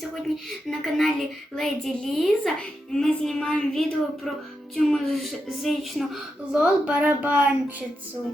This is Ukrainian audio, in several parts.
сьогодні на каналі Леді Ліза ми знімаємо відео про цю музичну лол барабанчицю.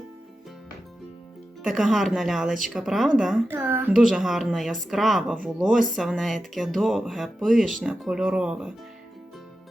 Така гарна лялечка, правда? Так. Дуже гарна, яскрава, волосся в неї таке довге, пишне, кольорове.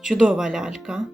Чудова лялька.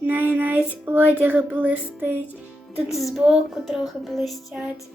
В неї навіть одяг блистить. Тут збоку трохи блистять.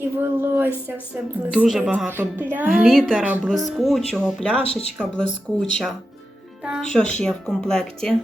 І волосся все блистить. Дуже багато Пляшка. глітера блискучого, пляшечка блискуча. Так. Що ж є в комплекті?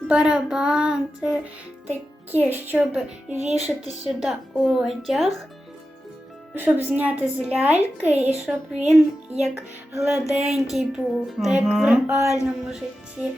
Барабан це таке, щоб вішати сюди одяг, щоб зняти з ляльки і щоб він як гладенький був, так як в реальному житті.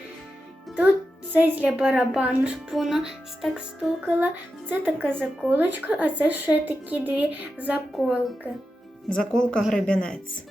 Тут це для барабану, щоб воно так стукало. Це така заколочка, а це ще такі дві заколки. Заколка гребінець.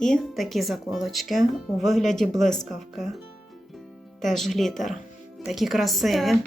І такі заколочки у вигляді блискавки. Теж глітер. Такі красиві.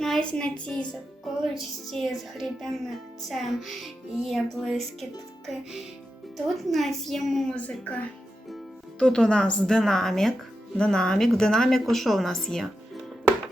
Навіть на цій заколочці з грібенцем є блискітки. Тут навіть є музика. Тут у нас динамік. Динамік. В динаміку що в нас є?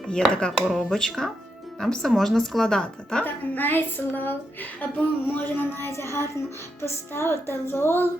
Є така коробочка. Там все можна складати, так? Так, навіть лол. Або можна навіть гарно поставити лол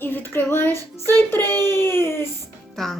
і відкриваєш сюрприз. Так.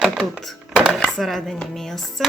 То тут є всередині місце.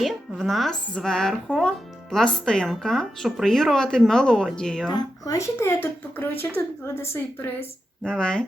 І в нас зверху пластинка, щоб проігрувати мелодію. Так. Хочете, я тут покручу, тут буде сюрприз. Давай.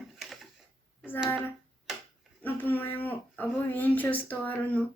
Зараз. Ну, по-моєму, або в іншу сторону.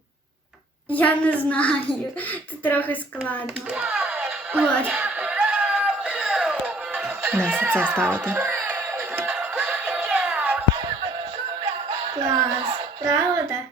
Я не знаю. Це трохи складно. От. Несі це ставити. Клас. Правда?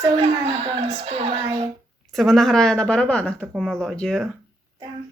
Це вона, напевно, співає. Це вона грає на барабанах таку мелодію. Так.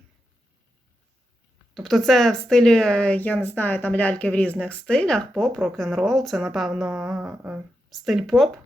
Тобто це в стилі, я не знаю, там ляльки в різних стилях, поп, рок-н-рол, це, напевно, е, стиль поп.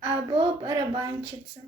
Або барабанчиця.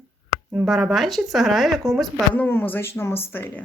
Барабанщиця грає в якомусь певному музичному стилі.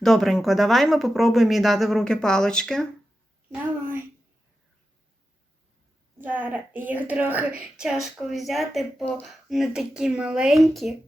Добренько, давай ми попробуємо їй дати в руки палочки. Давай. Зараз їх трохи тяжко взяти, бо вони такі маленькі.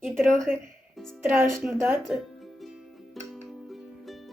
І трохи страшно дати.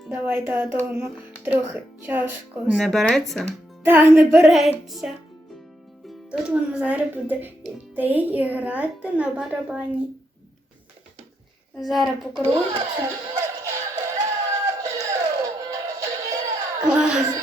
Давай, та, то воно трохи тяжко. Не береться? Та не береться. Тут воно зараз буде йти і грати на барабані. Зараз покрутиться. Клас.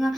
Ну,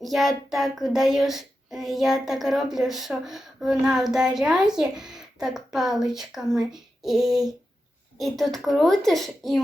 Я так даю, е, я так роблю, що вона вдаряє так паличками і, і тут крутиш, і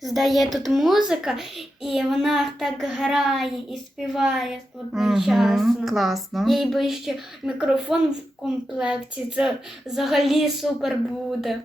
здає тут музика, і вона так грає і співає одночасно. Угу, класно. Їй би ще мікрофон в комплекті. Це взагалі супер буде.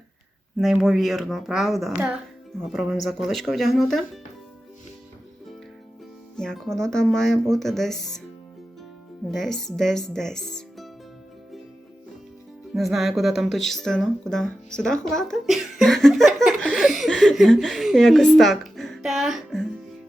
Неймовірно, правда? Так. Попробуємо заколочку вдягнути. Як воно там має бути? Десь. Десь, десь, десь. Не знаю, куди там ту частину. Куди? Сюди ховати? Якось так. Так.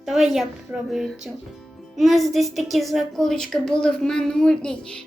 Давай я попробую цю. У нас десь такі заколочки були в минулій.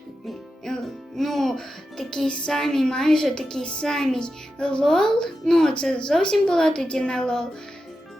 Ну, такий самий, майже такий самий лол. Ну, це зовсім була тоді не лол.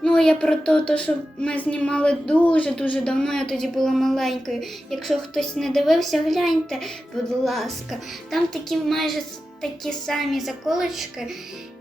Ну, я про те, то, що ми знімали дуже-дуже давно, я тоді була маленькою. Якщо хтось не дивився, гляньте, будь ласка. Там такі майже такі самі заколочки.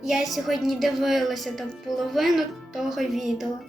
Я сьогодні дивилася там половину того відео.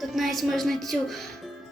Тут навіть можна цю,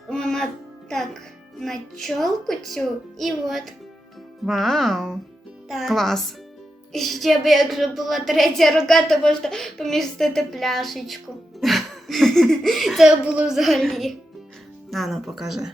вона так на чолку цю, і от Вау! так. Клас! І ще б, якщо була третя рука, то можна помістити пляшечку. Це було взагалі. А ну покажи.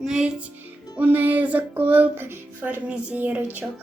Навіть у неї заколка в формі зірочок.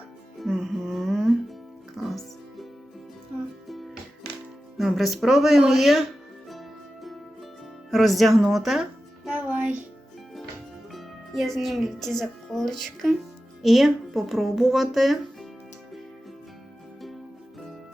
Угу. Клас. Добре, спробуємо її роздягнути Давай. Я знімлю ці заколочки. і попробувати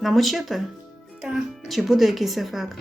намочити. Так, Чи буде якийсь ефект?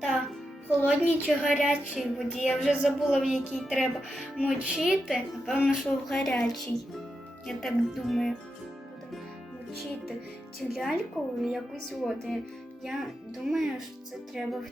так. Холодній чи гарячій воді. Я вже забула, в якій треба мочити. Напевно, що в гарячій. Я так думаю. Будемо мочити цю ляльку в якусь воду. Я думаю, що це треба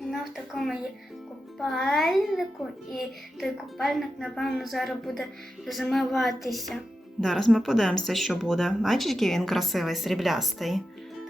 вона в такому є купальнику, і той купальник, напевно, зараз буде замиватися. Зараз ми подивимося, що буде. Бачиш, який він красивий, сріблястий.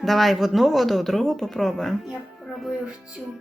Давай в одну воду, в другу попробуємо. Я пробую в цю.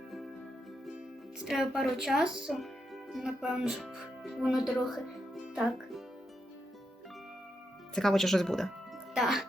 Це треба пару часу, напевно, щоб воно трохи так. Цікаво, чи щось буде. Так.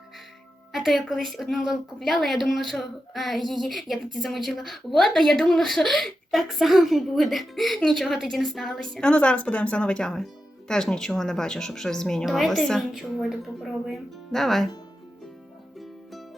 А то я колись одну лол купляла, я думала, що е, її я тоді замочила воду, я думала, що так само буде. Нічого тоді не сталося. А ну зараз подивимося, ну витягуй. Теж нічого не бачу, щоб щось Давайте змінювалося. в іншу воду попробуємо. Давай.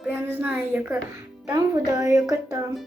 Я не знаю, яка там вода, а яка там.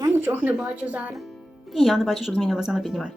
Я нічого не бачу зараз. І я не бачу, щоб змінювалося, ну піднімай.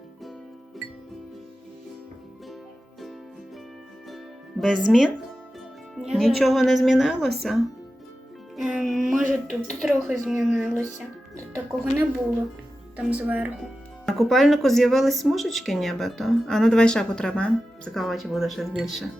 Без змін? Я Нічого не змінилося. Ем, може тут трохи змінилося. Такого не було там зверху. На купальнику з'явились смужечки нібито. А ну давай ще потримаємо. Цікаво, чи буде щось більше.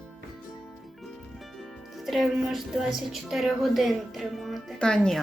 Треба може 24 години тримати. Та ні,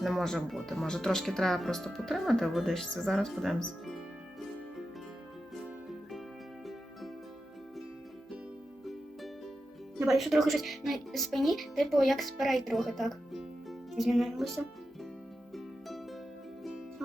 не може бути. Може трошки треба просто потримати водичці. Зараз подивимося. Я бачу трохи щось на спині, типу як спирай трохи так. Змінилося.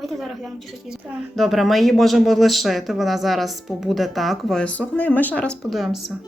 Давайте зараз глянемо, чи щось є. Добре, ми її можемо лишити. Вона зараз побуде так, висохне, і ми ще раз подивимося,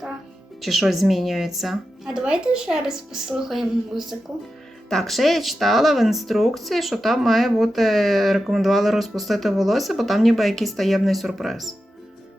так. чи щось змінюється. А давайте ще раз послухаємо музику. Так, ще я читала в інструкції, що там має бути, рекомендували розпустити волосся, бо там ніби якийсь таємний сюрприз.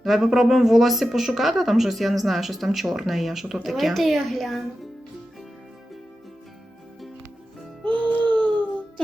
Давай попробуємо в волоссі пошукати, там щось, я не знаю, щось там чорне є, що тут Давайте таке. я гляну.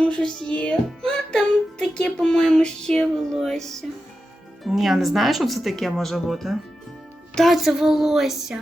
Там щось є. А, там таке, по-моєму, ще волосся. Ні, я не знаю, що це таке може бути. Та, це волосся.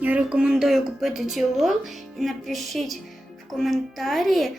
Я рекомендую купити цю лол і напишіть в коментарі,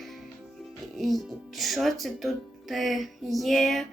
що це тут е, є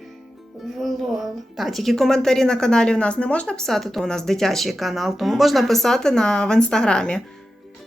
в лол. Так, тільки коментарі на каналі в нас не можна писати, то у нас дитячий канал, тому Ну, можна писати на, в інстаграмі.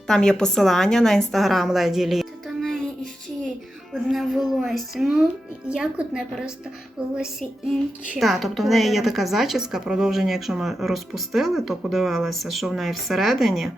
Там є посилання на інстаграм Леді Лі. Волосся. Ну, як одне, просто волосся інше. Так, тобто в неї є така зачіска, продовження, якщо ми розпустили, то подивилася, що в неї всередині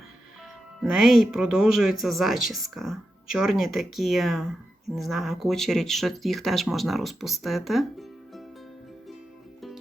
в неї продовжується зачіска. Чорні такі, не знаю, кучері, що їх теж можна розпустити.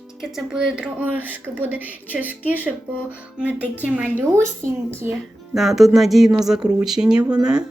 Тільки це буде трошки буде тяжкіше, бо вони такі малюсінькі. Да, тут надійно закручені вони.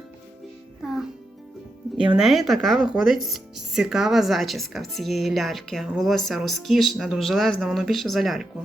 І в неї така виходить цікава зачіска в цієї ляльки. Волосся розкішне, довжелезне, воно більше за ляльку.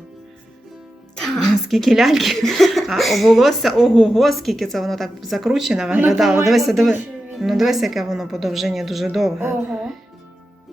Так. Скільки ляльки, а волосся ого-го, скільки це воно так закручене виглядало. Ну, Дивися, диви. Ну мене. дивись, яке воно по довжині дуже довге. Ого.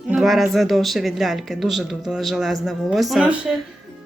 Два рази довше від ляльки, дуже довжелезне волосся. Воно ще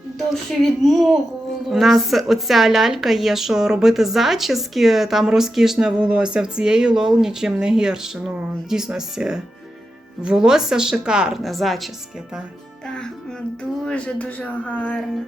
довше від мого волосся. У нас оця лялька є, що робити зачіски, там розкішне волосся. В цієї лол нічим не гірше. Ну, в дійсності, волосся шикарне, зачіски, так. Так, воно дуже-дуже гарно.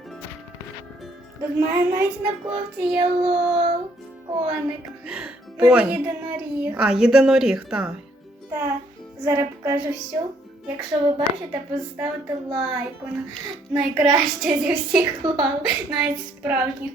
До мене навіть на кофті є лол, коник. Понь. єдиноріг. А, єдиноріг, так. Так, зараз покажу всю. Якщо ви бачите, поставте лайк. Вона найкраща зі всіх лол, навіть справжніх.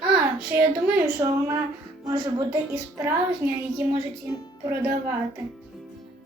А, ще я думаю, що вона може бути і справжня, її можуть і продавати.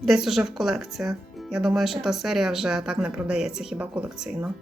Десь уже в колекціях. Я думаю, що Так. та серія вже так не продається, хіба колекційно.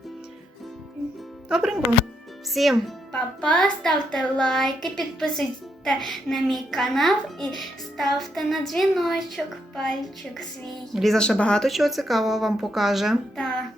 Добренько. Всім Па! Папа, ставте лайки, підписуйтесь на мій канал і ставте на дзвіночок пальчик свій. Ліза ще багато чого цікавого вам покаже. Та